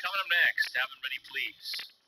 coming up next. Have them ready, please.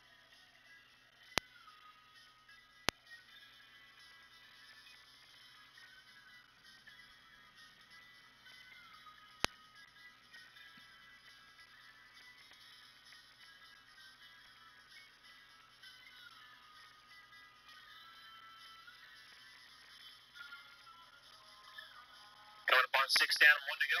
On six down, one to go.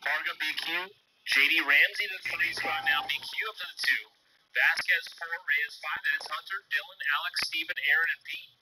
Parga, BQ. JD Ramsey, that's the lead spot now. BQ up to the two. Vasquez four, Reyes five. That is Hunter, Dylan, Alex, Steven, Aaron, and Pete.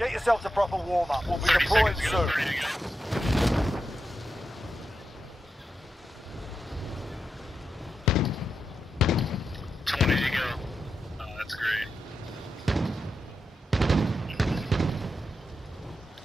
Get yourself to proper warm-up. We'll be 30 deploying seconds to go, soon. 30 to go. Twenty to go. Oh, that's great.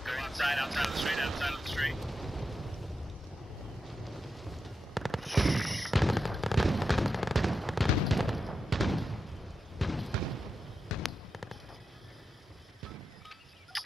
Go outside, outside of the street, outside of the street.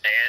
And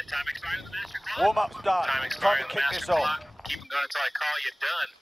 time expired on the master clock. Warm-up's done. Time Time to kick this off. Keep them going until I call you done.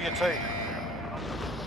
For your team.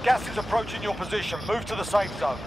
Gas is approaching your position. Move to the safe zone.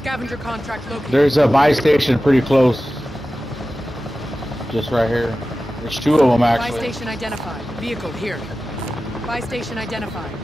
Scavenger contract located. There's a buy station pretty close. Just right here. There's two of them actually. Buy actually. station identified. Vehicle here. Buy station identified.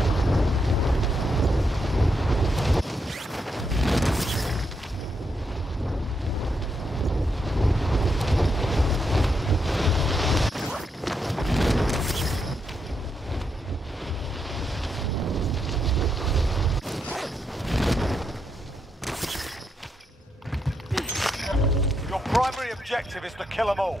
Your primary objective is to kill them all.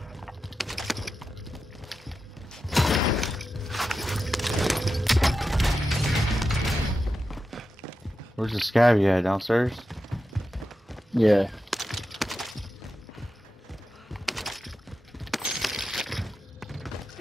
Where's the scabby at? Downstairs? Yeah.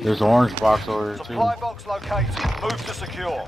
There's an orange box over there too. Supply box located. Move to secure.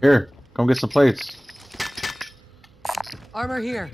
Here, come get some plates. Armor here.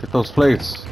Get those plates.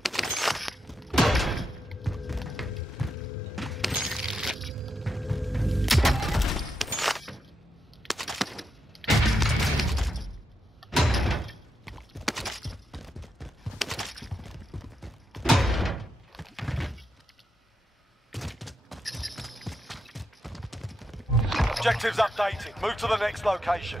Move to the next location.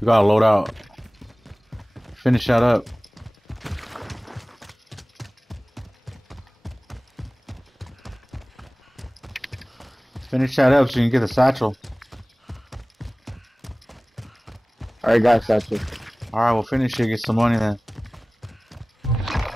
We gotta load out. Finish that up. Finish that up so you can get the satchel. Alright, guys, that's it. Alright, we'll finish it, get some money then.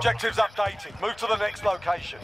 Objectives updated. Move to the next location.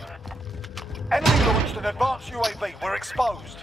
Enemy launched an advanced UAV. We're exposed.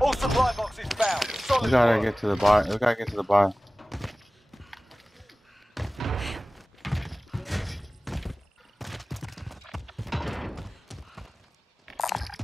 All supply boxes found. Solid We gotta work. get to the buy. We gotta get to the buy.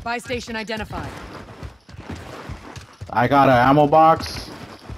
Buy station identified. I got an ammo box.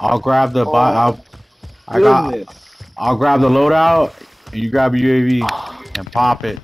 I'll grab the buy. I'll, oh, I got. I'll grab the loadout, and you grab a UAV and pop it.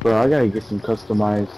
Bro, I gotta get some customized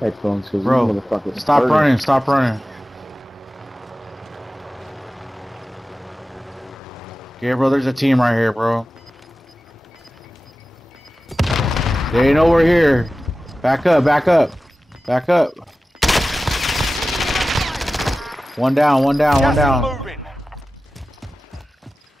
headphones because Bro, these motherfuckers. Stop hurting. running! Stop running! Okay, bro. There's a team right here, bro. They know we're here. Back up! Back up! Back up! One down! One down! One down!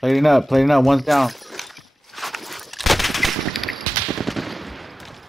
Plating up! Plating up! One's down.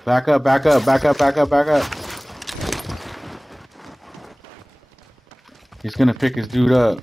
Back up! Back up! Back up! Back up! Back up! He's gonna pick his dude up.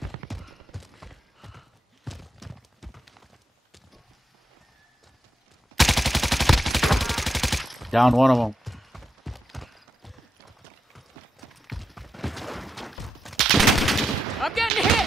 Down one of them. I'm getting hit!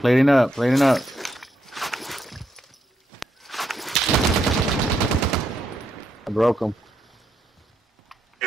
Plating up, plating up. I broke him.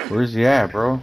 Where's he at, bro?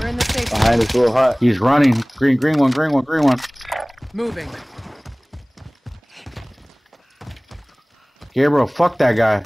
We're in the safe. Behind this little hut. He's running. Green, green one, green one, green one. Moving. Gabriel, fuck that guy.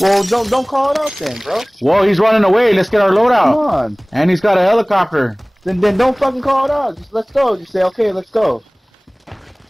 Well, don't don't call it out then, bro. Whoa, he's running away. Let's get our Come loadout. on. And he's got a helicopter. Then then don't fucking call it out. Just let's go. Just say okay, let's go.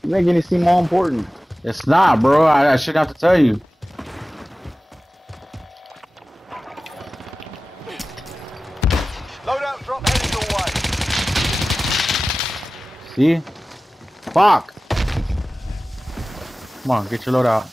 You're making it seem more important. It's not, bro. I, I shouldn't have to tell you. Loadout drop heading your way. See? Fuck. Come on, get your loadout.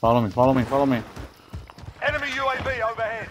Follow me, follow me, follow me. Enemy UAV overhead.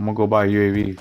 I'm gonna go buy UAV.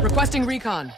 Requesting recon.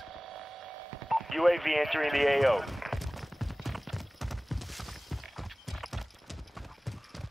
UAV entering the AO.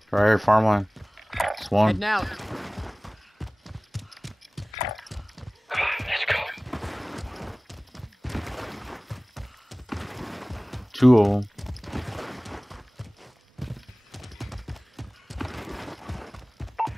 Right here, farmland. It's one. Heading out. Two of them.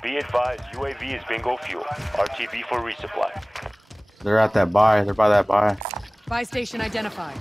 Be advised, UAV is bingo fuel. RTB for resupply. They're at that buy. They're by that buy. Buy station identified.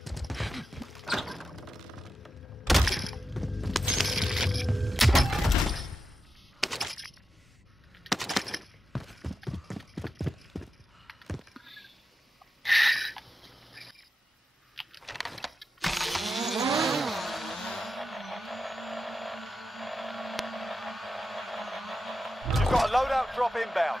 Loadout drop inbound.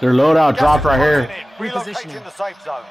Their loadout Gas dropped right here. Relocating Repositioning. the safe zone.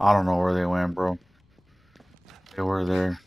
I don't know where they went, bro. They were there.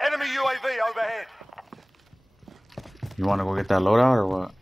Enemy UAV overhead. You want to go get that loadout or what?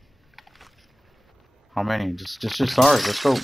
How many? Just, just, just start. Let's go.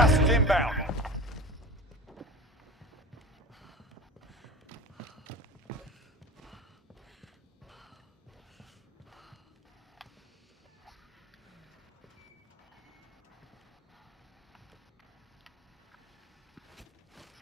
Gas is inbound.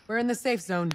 We're in the safe zone.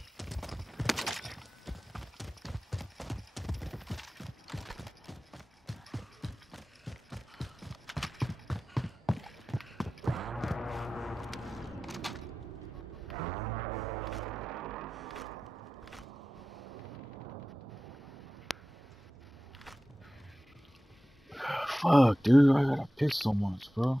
Fuck, dude. I gotta piss so much, bro.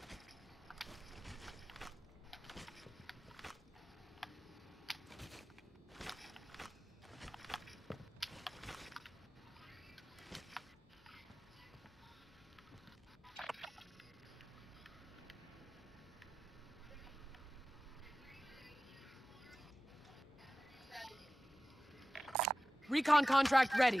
Recon contract ready.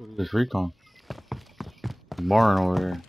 Look at this recon. Barn over there.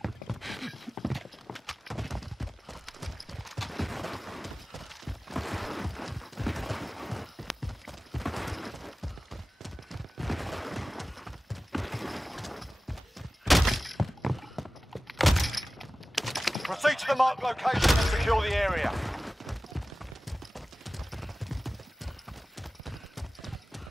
Proceed to the marked location and secure the area.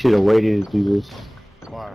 Should have waited to do this. Why?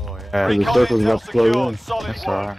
Oh yeah. the circle's intel about to close secured. in. That's alright.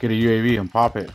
Get a UAV and pop it.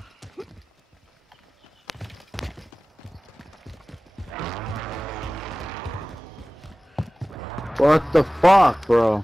What the fuck, bro?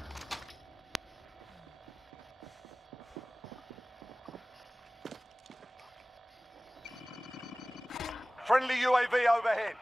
Friendly UAV overhead.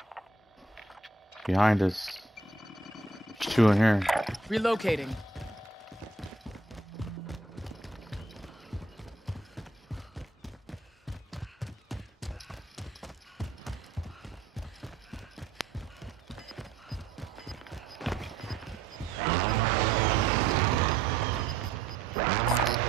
Behind us. There's two in here. Relocating.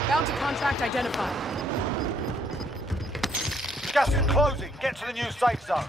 Bounty contract identified. Gas is closing. Get to the new safe zone.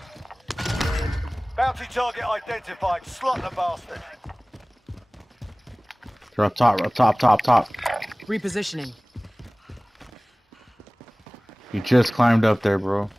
Bounty target identified. Slot the bastard. They're up top, up top, top, top. Repositioning. You just climbed up there, bro.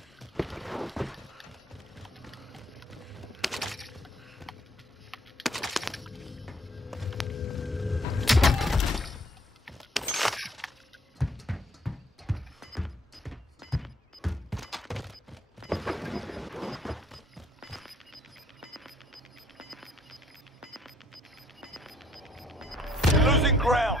You're losing ground.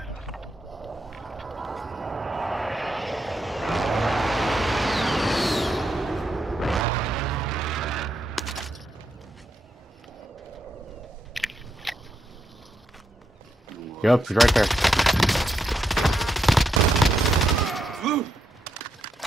Yep, he's right there.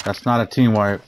That's not a team wipe.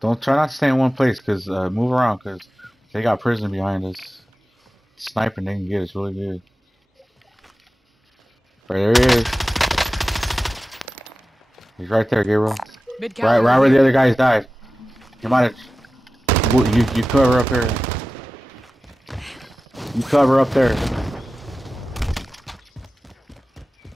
Don't try not to stay in one place, cause uh, move around, cause they got prison behind us. Sniping they can get us really good. Right there he is. He's right there, Gabriel. Right, right where the other guys died. You might have. You you cover up here. You cover up there.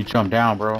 You jump down, bro.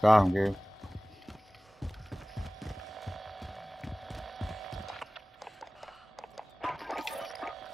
Got him, Gabe.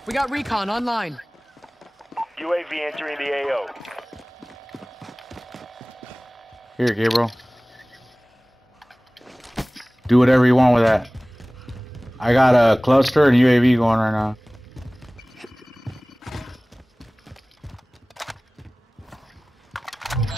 We got recon online. UAV entering the AO. Here, Gabriel. Do whatever you want with that. I got a cluster and UAV going right now.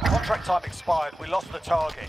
Contract time expired. We lost the target.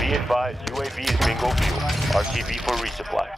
Be advised, UAV is bingo fuel. RTB for resupply.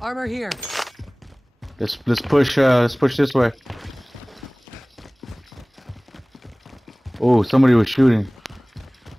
Armor here. Let's let's push uh let's push this way. Oh, somebody was shooting.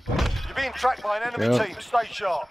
You're being tracked by an enemy Yep. team. Stay sharp.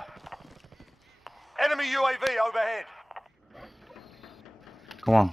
Enemy UAV overhead. Come on.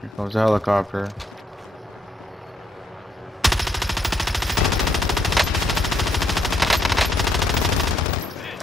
Here comes the helicopter.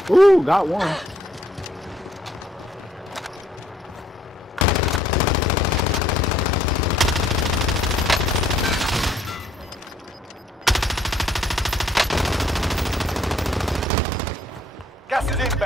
Ooh, got one.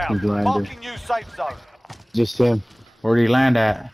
Gas. He's landing. Marking new safe zone. Just him. Where'd he land at?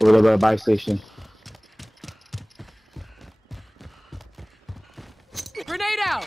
Over there by the buy station. Grenade out!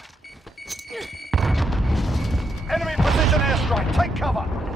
Enemy precision airstrike. Take cover.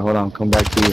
hold on, come back to you.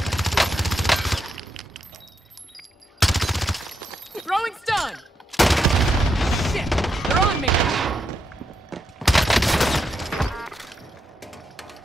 Throwing stun! Shit! They're on me!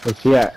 Where's he at?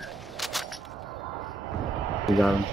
We got him.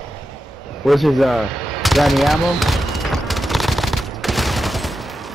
Where's his, uh, got any ammo?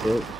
Good.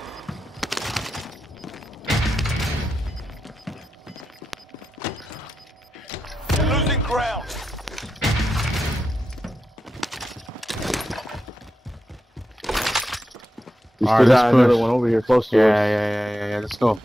We Alright, still let's another one over here close to Yeah, us. yeah, yeah, yeah, yeah. Let's go.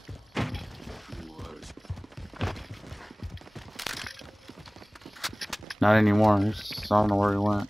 Not anymore. I don't know where he went.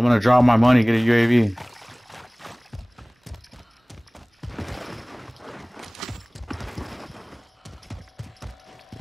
I'm gonna drop my money, get a UAV.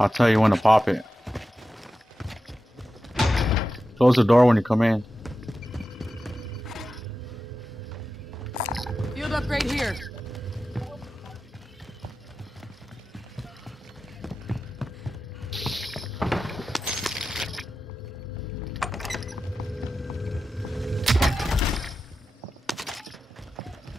I'll tell you when to pop it. Close the door when you come in.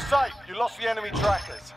Safe. You lost the enemy trackers.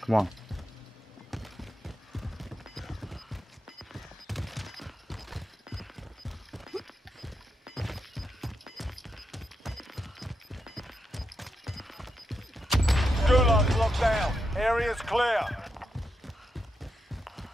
Come on. Gulag's locked down. Area's clear.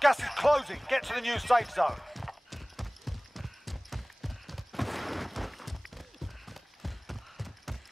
Gas is closing. Get to the new safe zone.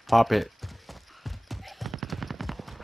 Pop it.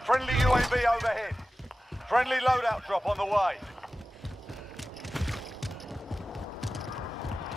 Friendly UAV overhead. Friendly loadout drop on the way.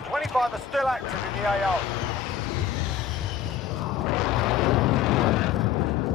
25 are still active in the AO.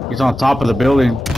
He's on top of the building.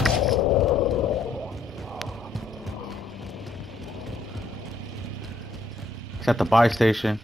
He's at the buy station.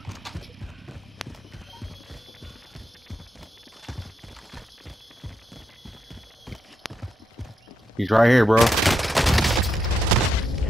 He's right here, bro.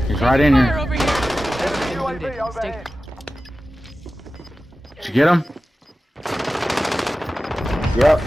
He's right in here. over here! Enemy Looted. UAV Stay- overhead. Did you get him? Yep.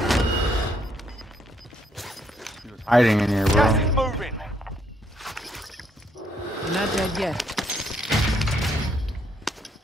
He was hiding in here, bro. Gas moving. Not dead yet.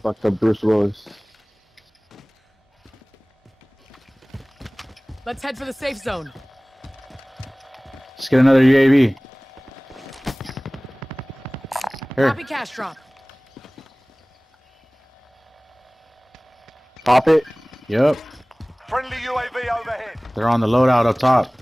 Fucked up Bruce Willis. Let's head for the safe zone. Let's get another UAV. Here. Copy cash drop. Pop it. Yep. Friendly UAV overhead. They're on the loadout up top.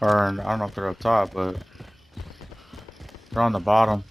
Or I don't know if they're up top, but they're on the bottom.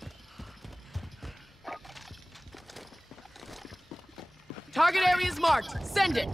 Target area is marked. Send it.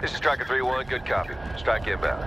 This is Striker 3-1, good copy. Strike inbound.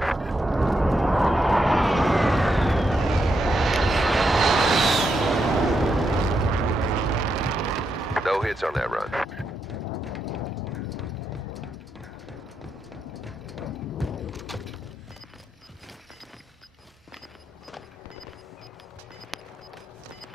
No hits on that run.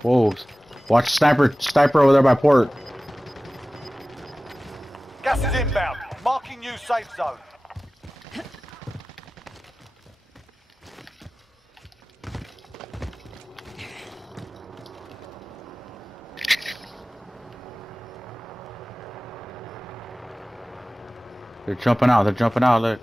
Whoa. Watch sniper sniper over there by port. Gas is inbound. Marking new safe zone. They're jumping out, they're jumping out, look.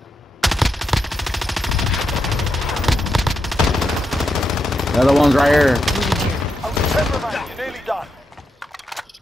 The other one's right here. Moving here. Only 10 remain. You're nearly done.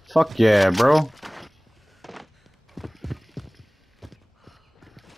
Fuck yeah, bro.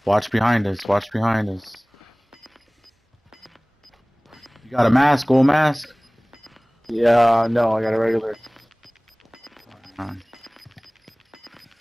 Watch behind us. Watch behind us. You got a mask, gold mask? Yeah, no, I got a regular.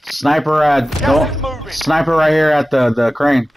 Sniper at don't, sniper right here at the the crane.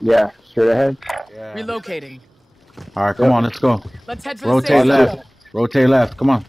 Yeah, straight ahead. Relocating. All right, come Yep. on, let's go. Let's head for the Rotate safe left. Rotate left. Come on.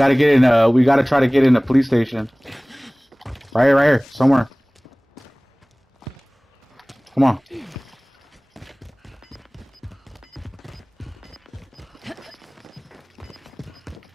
Gotta get in. Uh, we gotta try to get in the police station. Right here, right here, somewhere. Come on. We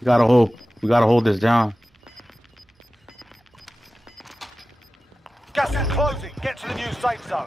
gotta hold. We gotta hold this down. Gas is closing. Get to the new safe zone.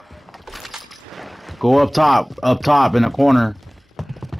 Go up top, up top in the corner.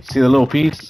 See the little piece?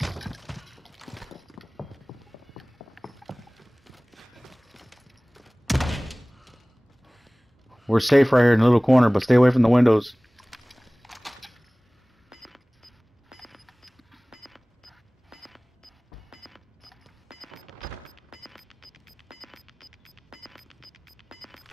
We're safe right here in the little corner, but stay away from the windows.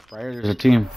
Right here, there's a team.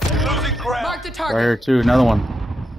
Mark the target. Right here too, another one.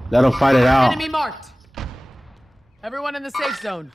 That'll fight it out. Enemy marked. Everyone in the safe zone.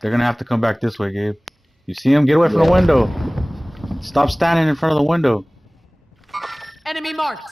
They're gonna have to come back this way, Gabe. You see him? Get away from the window. Stop standing in front of the window. Enemy marked.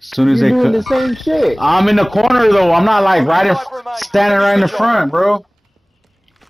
As soon as You're they doing co- the same shit. I'm in the corner though. I'm not like right in, standing right in the front, bro.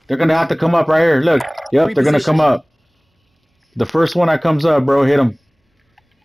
They're gonna have to come up right here. Look. Yep, they're gonna come up. The first one that comes up, bro, hit them.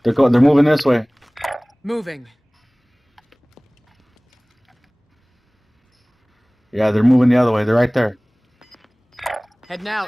They're go- they're moving this way. Moving. Yeah, they're moving the other way. They're right there. Heading out.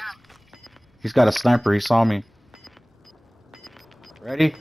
He's got a sniper. He saw me. Ready?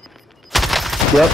Yep.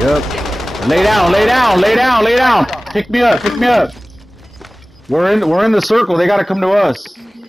Yep. Lay down, lay down, lay down, lay down. Pick me up, pick me up. We're in we're in the circle. They gotta come to us. You've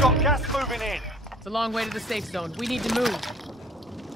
got gas moving in. It's a long way to the safe zone. We need to move.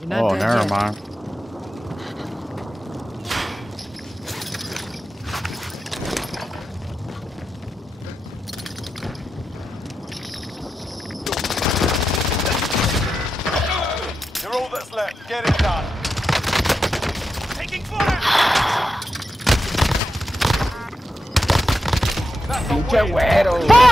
You're not Oh, dead never yet. mind.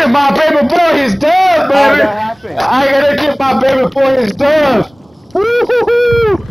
Get my baby boy his dub, baby. I gotta get my baby boy his dub. Woo hoo hoo!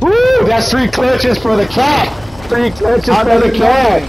Woo! That's three clutches for the cat. Three clutches How for the cat.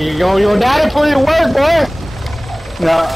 You go, your daddy put in work, boy. No.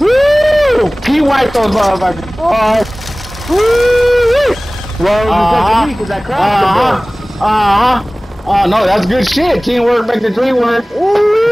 Woo! He wiped those motherfuckers. Boy. Woo! Well, Uh-huh. me, because I crashed Uh-huh. Uh-huh. Oh, no, that's good shit. Teamwork make the dream work. Woo!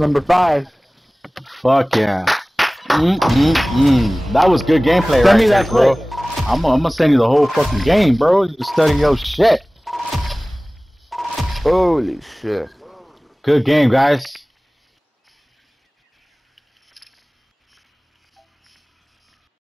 Number five. Fuck yeah. Mm-mm-mm. That was good gameplay Send right me there, that bro. clip. I'm, I'm gonna send you the whole fucking game, bro. You just study your shit. Holy shit. Good game, guys.